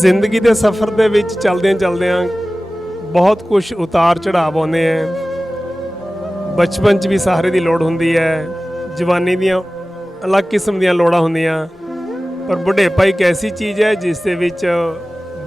ਜ਼ਿੰਦਗੀ ਦੇ ਸਫ਼ਰ ਦੇ ਵਿੱਚ ਚਲਦਿਆਂ ਚਲਦਿਆਂ ਬਹੁਤ ਕੁਝ ਉਤਾਰ ਚੜਾਵ ਆਉਂਦੇ ਆ। ਬਚਪਨ 'ਚ ਵੀ ਸਹਾਰੇ ਦੀ ਲੋੜ ਹੁੰਦੀ ਹੈ। ਜਵਾਨੀ ਦੀਆਂ ਅਲੱਗ ਕਿਸਮ ਦੀਆਂ ਲੋੜਾਂ ਹੁੰਦੀਆਂ। ਪਰ ਬੁਢੇਪਾ ਇੱਕ ਐਸੀ ਚੀਜ਼ ਹੈ ਜਿਸ ਦੇ ਵਿੱਚ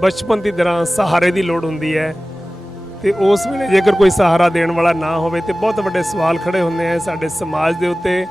ਬਚਪਨ ਦੀ ਤਰ੍ਹਾਂ ਸਹਾਰੇ ਦੀ ਲੋੜ ਹੁੰਦੀ ਹੈ। ਤੇ ਉਸ ਵੇਲੇ ਜੇਕਰ ਕੋਈ ਸਹਾਰਾ ਦੇਣ ਵਾਲਾ ਨਾ ਹੋਵੇ ਤੇ ਬਹੁਤ ਵੱਡੇ ਸਵਾਲ ਖੜੇ ਹੁੰਦੇ ਆ ਸਾਡੇ ਸਮਾਜ ਦੇ ਉੱਤੇ।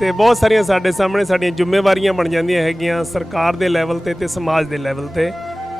ਤੇ ਬਹੁਤ ਸਾਰੀਆਂ ਸਾਡੇ ਸਾਹਮਣੇ ਸਾਡੀਆਂ ਜ਼ਿੰਮੇਵਾਰੀਆਂ ਬਣ ਜਾਂਦੀਆਂ ਹੈਗੀਆਂ ਸਰਕਾਰ ਦੇ ਲੈਵਲ ਤੇ ਤੇ ਸਮਾਜ ਦੇ ਲੈਵਲ ਤੇ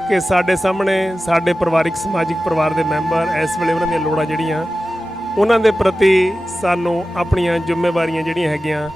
ਕਿ ਸਾਡੇ ਸਾਹਮਣੇ ਸਾਡੇ ਪਰਿਵਾਰਿਕ, ਸਮਾਜਿਕ ਪਰਿਵਾਰ ਦੇ ਮੈਂਬਰ ਇਸ ਵੇਲੇ ਉਹਨਾਂ ਦੀਆਂ ਲੋੜਾਂ ਜਿਹੜੀਆਂ, ਉਹਨਾਂ ਦੇ ਪ੍ਰਤੀ ਸਾਨੂੰ ਆਪਣੀਆਂ ਜ਼ਿੰਮੇਵਾਰੀਆਂ ਜਿਹੜੀਆਂ ਹੈਗੀਆਂ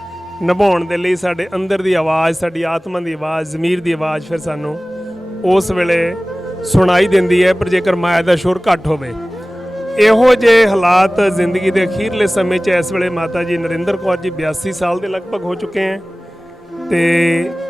ਨਿਭਾਉਣ ਦੇ ਲਈ ਸਾਡੇ ਅੰਦਰ ਦੀ ਆਵਾਜ਼, ਸਾਡੀ ਆਤਮਾ ਦੀ ਆਵਾਜ਼, ਜ਼ਮੀਰ ਦੀ ਆਵਾਜ਼ ਫਿਰ ਸਾਨੂੰ ਉਸ ਵੇਲੇ ਸੁਣਾਈ ਦਿੰਦੀ ਹੈ ਪਰ ਜੇਕਰ ਮਾਇਆ ਦਾ ਸ਼ੋਰ ਘੱਟ ਹੋਵੇ। ਇਹੋ ਜਿਹੇ ਹਾਲਾਤ ਜ਼ਿੰਦਗੀ ਦੇ ਅਖੀਰਲੇ ਸਮੇਂ 'ਚ ਇਸ ਵੇਲੇ ਮਾਤਾ ਜੀ ਨਰਿੰਦਰ ਕੌਰ ਜੀ 82 ਸਾਲ ਦੇ ਲਗਭਗ ਹੋ ਚੁੱਕੇ ਹੈ ਤੇ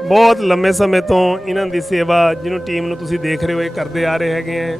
ਬਹੁਤ ਲੰਮੇ ਸਮੇਂ ਤੋਂ ਇਹਨਾਂ ਦੀ ਸੇਵਾ ਜਿਹਨੂੰ ਟੀਮ ਨੂੰ ਤੁਸੀਂ ਦੇਖ ਰਹੇ ਹੋ, ਇਹ ਕਰਦੇ ਆ ਰਹੇ ਹੈਗੇ ਹੈ।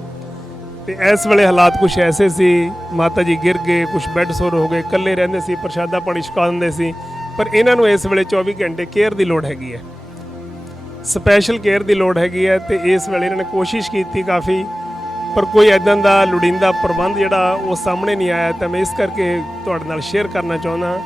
ਤੇ ਇਸ ਵੇਲੇ ਹਾਲਾਤ ਕੁਝ ਐਸੇ ਸੀ, ਮਾਤਾ ਜੀ ਗਿਰ ਗਏ ਕੁਝ ਬੈੱਡ ਸੋਰ ਹੋ ਗਏ, ਇਕੱਲੇ ਰਹਿੰਦੇ ਸੀ, ਪ੍ਰਸ਼ਾਦਾ ਪਾਣੀ ਛਕਾ ਦਿੰਦੇ ਸੀ, ਪਰ ਇਹਨਾਂ ਨੂੰ ਇਸ ਵੇਲੇ 24 ਘੰਟੇ ਕੇਅਰ ਦੀ ਲੋੜ ਹੈਗੀ ਹੈ। ਸਪੈਸ਼ਲ ਕੇਅਰ ਦੀ ਲੋੜ ਹੈਗੀ ਹੈ ਤੇ ਇਸ ਵੇਲੇ ਇਹਨਾਂ ਨੇ ਕੋਸ਼ਿਸ਼ ਕੀਤੀ ਕਾਫੀ ਪਰ ਕੋਈ ਐਦਾਂ ਦਾ ਲੋੜੀਂਦਾ ਪ੍ਰਬੰਧ ਜਿਹੜਾ ਉਹ ਸਾਹਮਣੇ ਨਹੀਂ ਆਇਆ, ਤਾਂ ਮੈਂ ਇਸ ਕਰਕੇ ਤੁਹਾਡੇ ਨਾਲ ਸ਼ੇਅਰ ਕਰਨਾ ਚਾਹੁੰਦਾ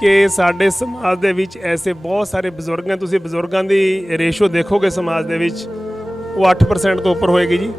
ਕਿ ਸਾਡੇ ਸਮਾਜ ਦੇ ਵਿੱਚ ਐਸੇ ਬਹੁਤ ਸਾਰੇ ਬਜ਼ੁਰਗ ਨੇ, ਤੁਸੀਂ ਬਜ਼ੁਰਗਾਂ ਦੀ ਰੇਸ਼ੋ ਦੇਖੋਗੇ ਸਮਾਜ ਦੇ ਵਿੱਚ, ਉਹ 8% ਤੋਂ ਉੱਪਰ ਹੋਏਗੀ ਜੀ।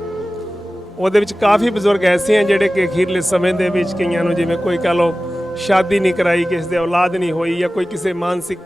ਉਹਦੇ ਵਿੱਚ ਕਾਫੀ ਬਜ਼ੁਰਗ ਐਸੇ ਹਨ ਜਿਹੜੇ ਕਿ ਅਖੀਰਲੇ ਸਮੇਂ ਦੇ ਵਿੱਚ ਕਈਆਂ ਨੂੰ ਜਿਵੇਂ ਕੋਈ ਕਹ ਲਓ ਸ਼ਾਦੀ ਨਹੀਂ ਕਰਾਈ, ਕਿਸੇ ਦੇ ਔਲਾਦ ਨਹੀਂ ਹੋਈ ਜਾਂ ਕੋਈ ਕਿਸੇ ਮਾਨਸਿਕ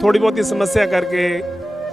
ਥੋੜੀ ਬਹੁਤੀ ਸਮੱਸਿਆ ਕਰਕੇ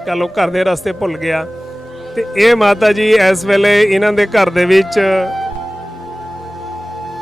ਕਹ ਲਓ ਘਰ ਦੇ ਰਸਤੇ ਭੁੱਲ ਗਿਆ। ਤੇ ਇਹ ਮਾਤਾ ਜੀ ਇਸ ਵੇਲੇ ਇਹਨਾਂ ਦੇ ਘਰ ਦੇ ਵਿੱਚ,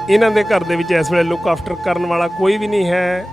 ਇਹਨਾਂ ਦੇ ਘਰ ਦੇ ਵਿੱਚ ਇਸ ਵੇਲੇ ਲੁੱਕ ਆਫਟਰ ਕਰਨ ਵਾਲਾ ਕੋਈ ਵੀ ਨਹੀਂ ਹੈ।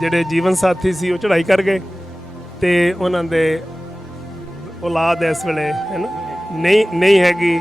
ਜਿਹੜੇ ਜੀਵਨ ਸਾਥੀ ਸੀ, ਉਹ ਚੜ੍ਹਾਈ ਕਰ ਗਏ ਤੇ ਉਹਨਾਂ ਦੇ ਔਲਾਦ ਇਸ ਵੇਲੇ ਹੈ ਨਾ ਨਹੀਂ ਨਹੀਂ ਹੈਗੀ।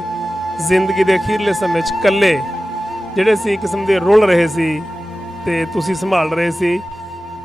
ਜ਼ਿੰਦਗੀ ਦੇ ਅਖੀਰਲੇ ਸਮੇਂ 'ਚ ਇਕੱਲੇ ਜਿਹੜੇ ਸੀ ਕਿਸਮ ਦੇ ਰੁਲ ਰਹੇ ਸੀ ਤੇ ਤੁਸੀਂ ਸੰਭਾਲ ਰਹੇ ਸੀ।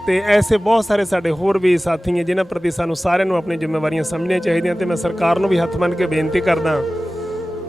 ਤੇ ਐਸੇ ਬਹੁਤ ਸਾਰੇ ਸਾਡੇ ਹੋਰ ਵੀ ਸਾਥੀ ਹੈ ਜਿਨ੍ਹਾਂ ਪ੍ਰਤੀ ਸਾਨੂੰ ਸਾਰਿਆਂ ਨੂੰ ਆਪਣੀ ਜ਼ਿੰਮੇਵਾਰੀਆਂ ਸਮਝਣੀਆਂ ਚਾਹੀਦੀਆਂ ਤੇ ਮੈਂ ਸਰਕਾਰ ਨੂੰ ਵੀ ਹੱਥ ਮੰਨ ਕੇ ਬੇਨਤੀ ਕਰਦਾ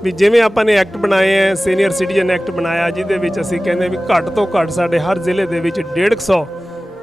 ਵੀ ਜਿਵੇਂ ਆਪਾਂ ਨੇ ਐਕਟ ਬਣਾਏ ਹੈ, ਸੀਨੀਅਰ ਸਿਟੀਜ਼ਨ ਐਕਟ ਬਣਾਇਆ, ਜਿਹਦੇ ਵਿੱਚ ਅਸੀਂ ਕਹਿੰਦੇ ਵੀ ਘੱਟ ਤੋਂ ਘੱਟ ਸਾਡੇ ਹਰ ਜ਼ਿਲ੍ਹੇ ਦੇ ਵਿੱਚ 150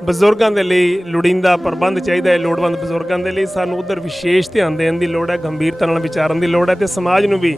ਬਜ਼ੁਰਗਾਂ ਦੇ ਲਈ ਲੋੜੀਂਦਾ ਪ੍ਰਬੰਧ ਚਾਹੀਦਾ ਹੈ, ਲੋੜਵੰਦ ਬਜ਼ੁਰਗਾਂ ਦੇ ਲਈ ਸਾਨੂੰ ਉਧਰ ਵਿਸ਼ੇਸ਼ ਧਿਆਨ ਦੇਣ ਦੀ ਲੋੜ ਹੈ, ਗੰਭੀਰਤਾ ਨਾਲ ਵਿਚਾਰਨ ਦੀ ਲੋੜ ਹੈ ਤੇ ਸਮਾਜ ਨੂੰ ਵੀ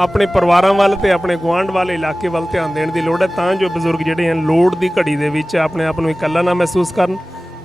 ਆਪਣੇ ਪਰਿਵਾਰਾਂ ਵੱਲ ਤੇ ਆਪਣੇ ਗੁਆਂਢ ਵਾਲੇ, ਇਲਾਕੇ ਵੱਲ ਧਿਆਨ ਦੇਣ ਦੀ ਲੋੜ ਹੈ, ਤਾਂ ਜੋ ਬਜ਼ੁਰਗ ਜਿਹੜੇ ਹਨ, ਲੋੜ ਦੀ ਘੜੀ ਦੇ ਵਿੱਚ ਆਪਣੇ ਆਪ ਨੂੰ ਇਕੱਲਾ ਨਾ ਮਹਿਸੂਸ ਕਰਨ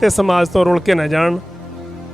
ਤੇ ਸਮਾਜ ਤੋਂ ਰੁਲ ਕੇ ਨਾ ਜਾਣ।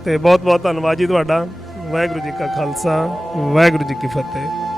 ਤੇ ਬਹੁਤ ਬਹੁਤ ਧੰਨਵਾਦ ਜੀ ਤੁਹਾਡਾ। ਵਾਹਿਗੁਰੂ ਜੀ ਕਾ ਖਾਲਸਾ, ਵਾਹਿਗੁਰੂ ਜੀ ਕੀ ਫਤਿਹ।